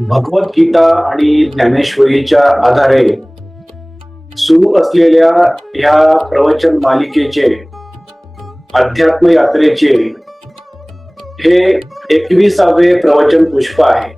भगवद्गीता आणि ज्ञानेश्वरीच्या आधारे सुरू असलेल्या या प्रवचन मालिकेचे अध्यात्म यात्रेचे हे एकविसावे प्रवचन पुष्प आहे.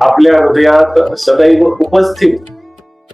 आपल्या हृदयात सदैव उपस्थित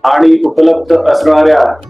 आणि उपलब्ध असणाऱ्या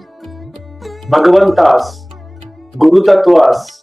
भगवंतास गुरुतत्वास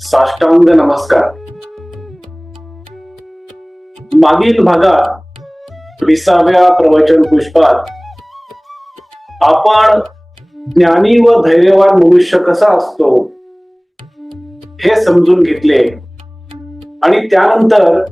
साष्टांग नमस्कार. मागील भागात विसाव्या प्रवचन पुष्पात आपण ज्ञानी व धैर्यवान मनुष्य कसा असतो हे समजून घेतले. आणि त्यानंतर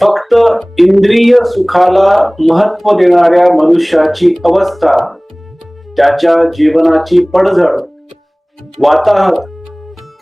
फक्त इंद्रिय सुखाला महत्त्व देणाऱ्या मनुष्याची अवस्था त्याच्या जीवनाची पडझड वाताहत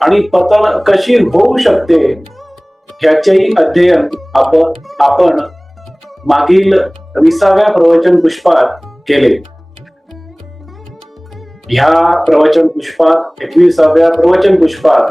आणि पतन कशी होऊ शकते ह्याचेही अध्ययन आपण आपण मागील विसाव्या प्रवचन पुष्पात केले. ह्या प्रवचन पुष्पात एकविसाव्या प्रवचन पुष्पात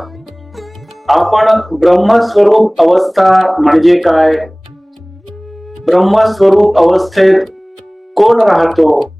आपण ब्रह्मस्वरूप अवस्था म्हणजे काय? ब्रह्मस्वरूप अवस्थेत कोण राहतो?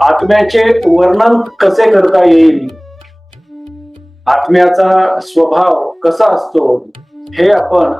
आत्म्याचे वर्णन कसे करता येईल? आत्म्याचा स्वभाव कसा असतो हे आपण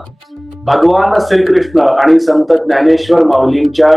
भगवान श्रीकृष्ण आणि संत ज्ञानेश्वर माऊलींच्या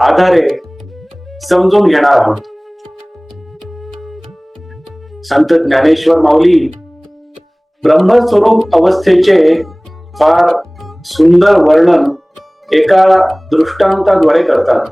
आधारे समजून घेणार आहोत. संत ज्ञानेश्वर माऊली ब्रह्मस्वरूप अवस्थेचे फार सुंदर वर्णन एका दृष्टांताद्वारे करतात.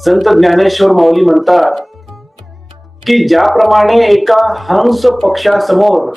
संत ज्ञानेश्वर माऊली म्हणतात की ज्याप्रमाणे एका हंस पक्षासमोर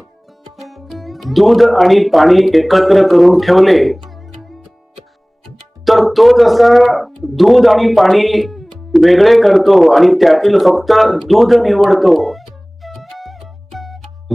दूध आणि पाणी एकत्र करून ठेवले तर तो जसा दूध आणि पाणी वेगळे करतो आणि त्यातील फक्त दूध निवडतो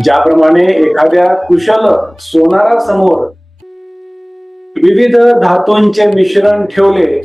ज्याप्रमाणे एखाद्या कुशल सोनारा समोर विविध धातूंचे मिश्रण ठेवले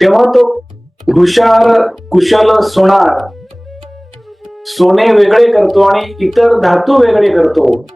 तेव्हा तो हुशार कुशल सोनार. सोने वेगळे करतो आणि इतर धातू वेगळे करतो.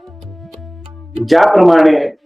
ज्याप्रमाणे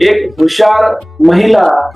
एक हुशार महिला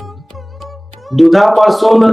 दुधापासून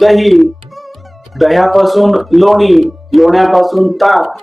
दही दह्यापासून लोणी लोण्यापासून ताक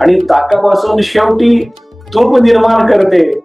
आणि ताकापासून शेवटी तूप निर्माण करते.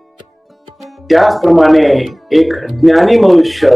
त्याचप्रमाणे एक ज्ञानी मनुष्य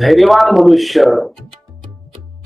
धैर्यवान मनुष्य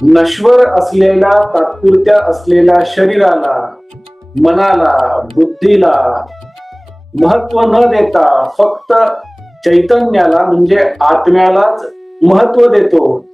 नश्वर असलेल्या तात्पुरत्या असलेल्या शरीराला मनाला बुद्धीला महत्त्व न देता फक्त चैतन्याला म्हणजे आत्म्यालाच महत्त्व देतो.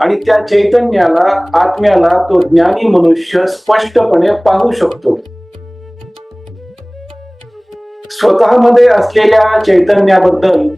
आणि त्या चैतन्याला आत्म्याला तो ज्ञानी मनुष्य स्पष्टपणे पाहू शकतो. स्वतःमध्ये असलेल्या चैतन्याबद्दल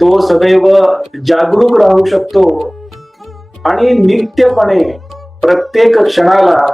तो सदैव जागरूक राहू शकतो. आणि नित्यपणे प्रत्येक क्षणाला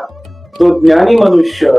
तो ज्ञानी मनुष्य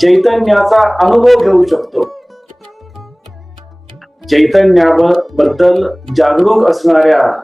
चैतन्याचा अनुभव घेऊ शकतो. चैतन्याबद्दल जागरूक असणाऱ्या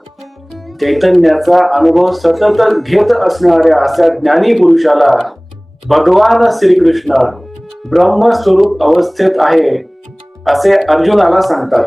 चैतन्याचा अनुभव सतत घेत असणाऱ्या अशा ज्ञानी पुरुषाला भगवान श्रीकृष्ण ब्रह्मस्वरूप अवस्थेत आहे असे अर्जुनाला सांगतात.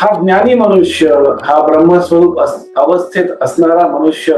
हा ज्ञानी मनुष्य हा ब्रह्मस्वरूप अवस्थेत असणारा मनुष्य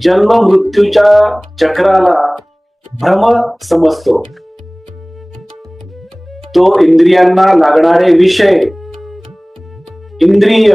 जन्म मृत्यूच्या चक्राला भ्रम समजतो. तो इंद्रियांना लागणारे विषय इंद्रिय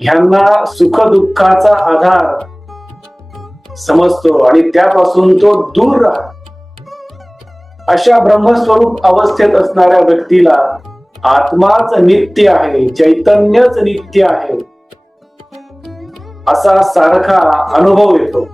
ह्यांना सुख दुःखाचा आधार समजतो आणि त्यापासून तो दूर राहतो. अशा ब्रह्मस्वरूप अवस्थेत असणाऱ्या व्यक्तीला आत्माच नित्य आहे चैतन्यच नित्य आहे. असा सारखा अनुभव येतो.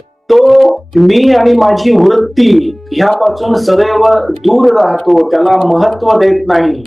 तो मी आणि माझी वृत्ती ह्यापासून सदैव दूर राहतो त्याला महत्त्व देत नाही.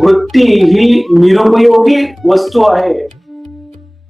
वृत्ती ही निरुपयोगी वस्तू आहे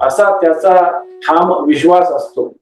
असा त्याचा ठाम विश्वास असतो.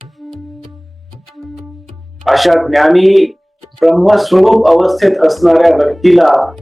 अशा ज्ञानी ब्रह्मस्वरूप अवस्थेत असणाऱ्या व्यक्तीला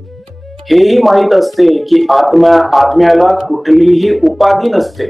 हेही माहीत असते की आत्म्या आत्म्याला कुठलीही उपाधी नसते.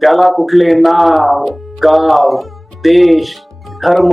त्याला कुठले नाव गाव देश धर्म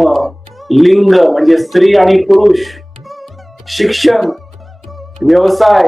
लिंग म्हणजे स्त्री आणि पुरुष शिक्षण व्यवसाय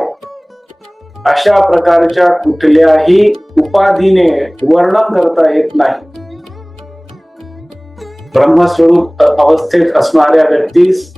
अशा प्रकारच्या कुठल्याही उपाधीने वर्णन करता येत नाही. ब्रह्मस्वरूप अवस्थेत असणाऱ्या व्यक्तीस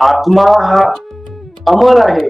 आत्मा हा अमर आहे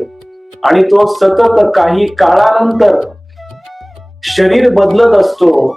आणि तो सतत काही काळानंतर शरीर बदलत असतो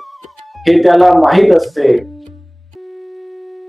हे त्याला माहीत असते.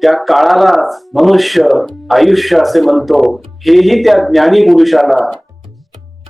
त्या काळालाच मनुष्य आयुष्य असे म्हणतो. हेही त्या ज्ञानी पुरुषाला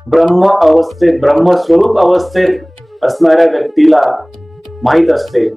ब्रह्म अवस्थेत ब्रह्मस्वरूप अवस्थेत असणाऱ्या व्यक्तीला माहीत असते.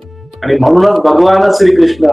आणि म्हणूनच भगवान श्रीकृष्ण.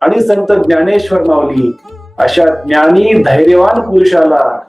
आणि संत ज्ञानेश्वर माऊली अशा ज्ञानी धैर्यवान पुरुषाला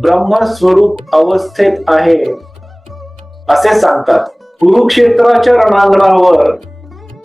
ब्रह्मस्वरूप अवस्थेत आहे असे सांगतात. कुरुक्षेत्राच्या रणांगणावर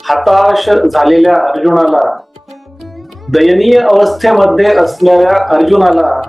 हताश झालेल्या अर्जुनाला दयनीय अवस्थेमध्ये असलेल्या अर्जुनाला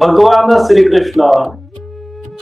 भगवान श्रीकृष्ण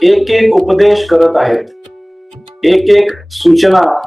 एक एक उपदेश करत आहेत. एक एक सूचना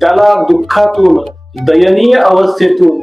त्याला दुःखातून दयनीय अवस्थेतून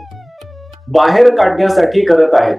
बाहेर काढण्यासाठी करत आहेत.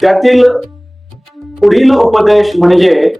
त्यातील पुढील उपदेश म्हणजे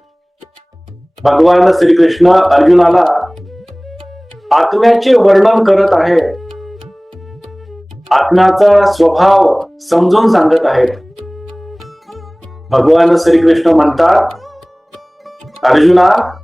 भगवान श्रीकृष्ण अर्जुनाला आत्म्याचे वर्णन करत आहे. आत्म्याचा स्वभाव समजून सांगत आहेत. भगवान श्रीकृष्ण म्हणतात अर्जुना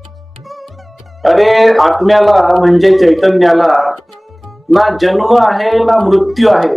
अरे आत्म्याला म्हणजे चैतन्याला ना जन्म आहे ना मृत्यू आहे.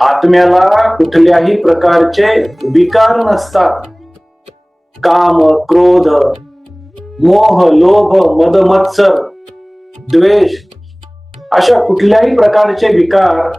आत्म्याला कुठल्याही प्रकारचे विकार नसतात. काम क्रोध मोह लोभ मद मत्सर द्वेष अशा कुठल्याही प्रकारचे विकार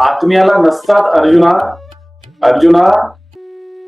आत्म्याला नसतात अर्जुना. अर्जुना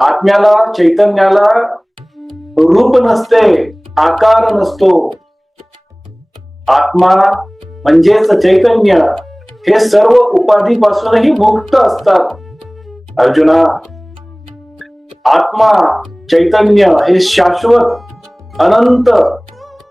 आत्म्याला चैतन्याला रूप नसते. आकार नसतो. आत्मा म्हणजेच चैतन्य हे सर्व उपाधीपासूनही मुक्त असतात. अर्जुना आत्मा चैतन्य हे शाश्वत अनंत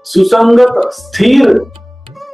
सुसंगत स्थिर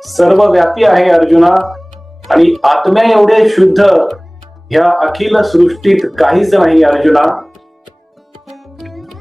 सर्वव्यापी आहे अर्जुना. आणि आत्म्या एवढे शुद्ध ह्या अखिल सृष्टीत काहीच नाही अर्जुना.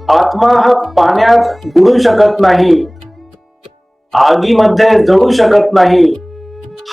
आत्मा हा पाण्यात बुडू शकत नाही. आगीमध्ये जळू शकत नाही.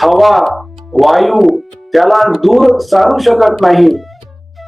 हवा वायू त्याला दूर सारू शकत नाही.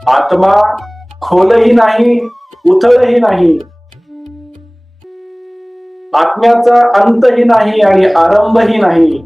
आत्मा खोलही नाही उथळही नाही. आत्म्याचा अंतही नाही आणि आरंभही नाही.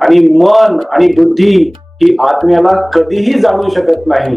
आणि मन आणि बुद्धी ही आत्म्याला कधीही जाणू शकत नाही.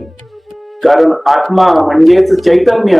कारण आत्मा म्हणजेच चैतन्य.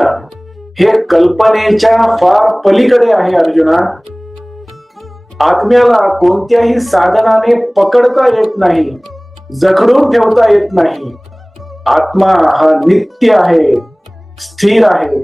हे कल्पनेच्या फार पलीकडे आहे अर्जुना. आत्म्याला कोणत्याही साधनाने पकडता येत नाही जखडून ठेवता येत नाही. आत्मा हा नित्य आहे स्थिर आहे.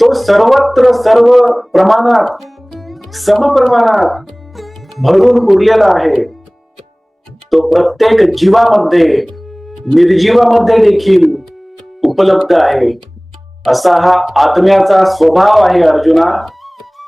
तो सर्वत्र सर्व प्रमाणात समप्रमाणात भरून उरलेला आहे. तो प्रत्येक जीवामध्ये निर्जीवामध्ये देखील उपलब्ध आहे. असा हा आत्म्याचा स्वभाव आहे अर्जुना.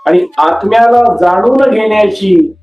आणि आत्म्याला जाणून घेण्याची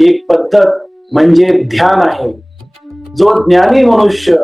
एक पद्धत म्हणजे ध्यान आहे. जो ज्ञानी मनुष्य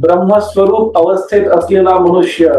ब्रह्मस्वरूप अवस्थेत असलेला मनुष्य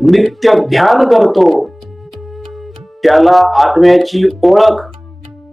नित्य ध्यान करतो त्याला आत्म्याची ओळख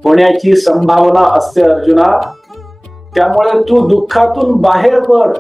होण्याची संभावना असते अर्जुना. त्यामुळे तू दुःखातून बाहेर पड.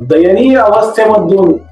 दयनीय अवस्थेमधून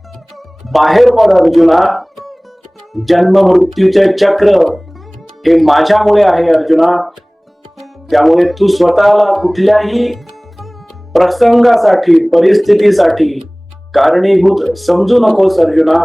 बाहेर पड अर्जुना. जन्म मृत्यूचे चक्र हे माझ्यामुळे आहे अर्जुना. त्यामुळे तू स्वतःला कुठल्याही प्रसंगासाठी परिस्थितीसाठी कारणीभूत समजू नकोस अर्जुना.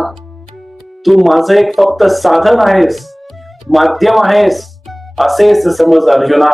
तू माझं एक फक्त साधन आहेस माध्यम आहेस असेच समज अर्जुना.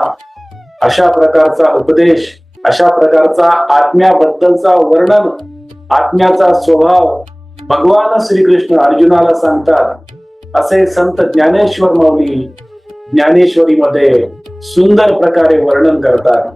अशा प्रकारचा उपदेश अशा प्रकारचा आत्म्याबद्दलचा वर्णन आत्म्याचा स्वभाव भगवान श्रीकृष्ण अर्जुनाला सांगतात असे संत ज्ञानेश्वर माऊली ज्ञानेश्वरीमध्ये सुंदर प्रकारे वर्णन करतात.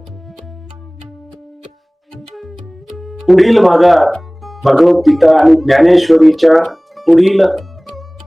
पुढील भागात भगवद्गीता आणि ज्ञानेश्वरीच्या पुढील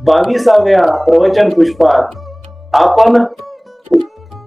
बावीसाव्या प्रवचन पुष्पात आपण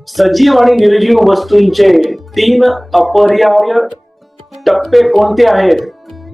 सजीव आणि निर्जीव वस्तूंचे तीन अपर्याय टप्पे कोणते आहेत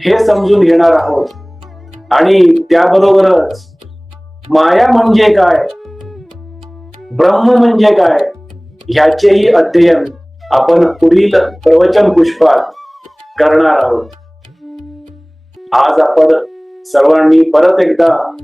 हे समजून घेणार आहोत. आणि त्याबरोबरच माया म्हणजे काय? ब्रह्म म्हणजे काय? ह्याचेही अध्ययन आपण पुढील प्रवचन पुष्पात करणार आहोत. आज आपण सर्वांनी परत एकदा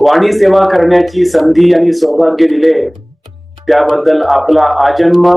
वाणी सेवा करण्याची संधी आणि सौभाग्य दिले. त्याबद्दल आपला आजन्म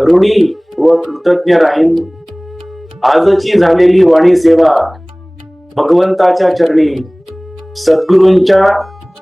ऋणी व कृतज्ञ राहीन. आजची झालेली वाणी सेवा भगवंताच्या चरणी सद्गुरूंच्या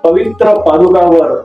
पवित्र पादुकावर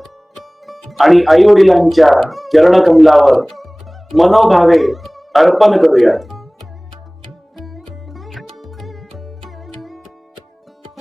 आणि आई वडिलांच्या चरणकमलावर मनोभावे अर्पण करूया.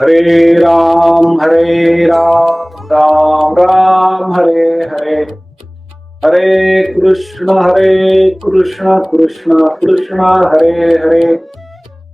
हरे राम हरे राम राम राम हरे हरे. हरे कृष्ण हरे कृष्ण कृष्ण कृष्ण हरे हरे.